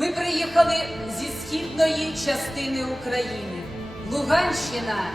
Ми приїхали зі східної частини України. Луганщина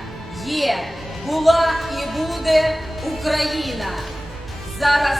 є, була і буде Україна. Зараз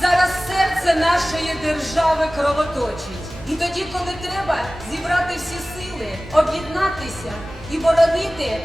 Зараз серце нашої держави кровоточить. І тоді, коли треба зібрати всі сили, об'єднатися і боронити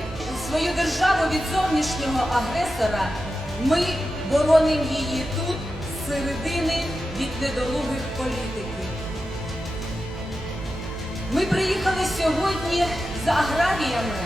свою державу від зовнішнього агресора, ми боронимо її тут, з середини від недолугих політиків. Ми приїхали сьогодні з аграріями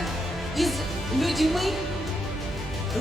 і з людьми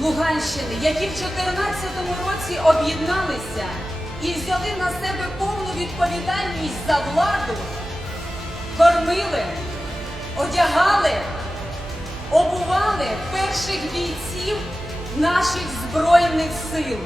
Луганщини, які в 2014 році об'єдналися і взяли на себе повну відповідальність за владу, кормили, одягали, обували перших бійців наших Збройних сил.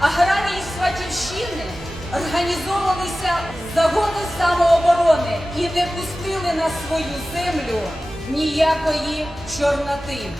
Аграрії Сватівщини організовувалися в загони самооборони і не пустили на свою землю ніякої чорноти.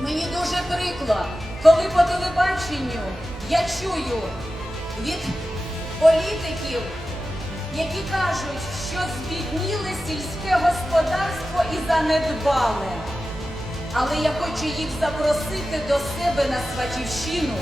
Мені дуже прикро, коли по телебаченню я чую від політиків, які кажуть, що збідніли сільське господарство і занедбали. Але я хочу їх запросити до себе на Сватівщину.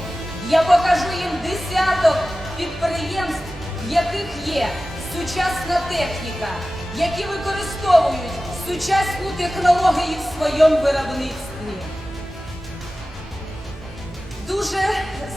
Я покажу їм десяток підприємств, в яких є сучасна техніка, які використовують сучасну технологію в своєму виробництві. Дуже,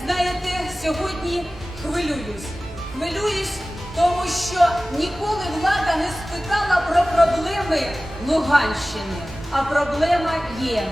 знаєте, сьогодні хвилююсь. Хвилююсь, тому що ніколи влада не спитала про проблеми Луганщини, а проблема є.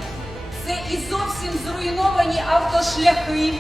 Це і зовсім зруйновані автошляхи,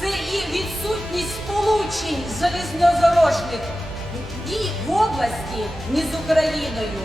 це і відсутність сполучень залізнодорожних ні в області, ні з Україною.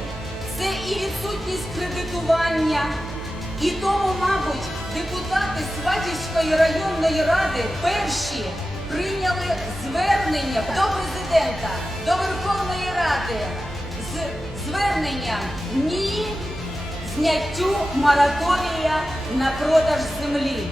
Це і відсутність кредитування. І тому, мабуть, депутати Сватівської районної ради перші прийняли звернення до президента, до Верховної Ради з зверненням ні зняттю мораторія на продаж землі.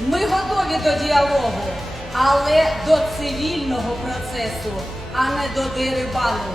Ми готові до діалогу, але до цивільного процесу, а не до дерибану.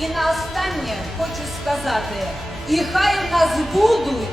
І на останнє хочу сказати, і хай в нас будуть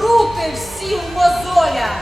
руки всі в мозолях,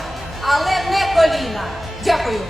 але не коліна. Дякую.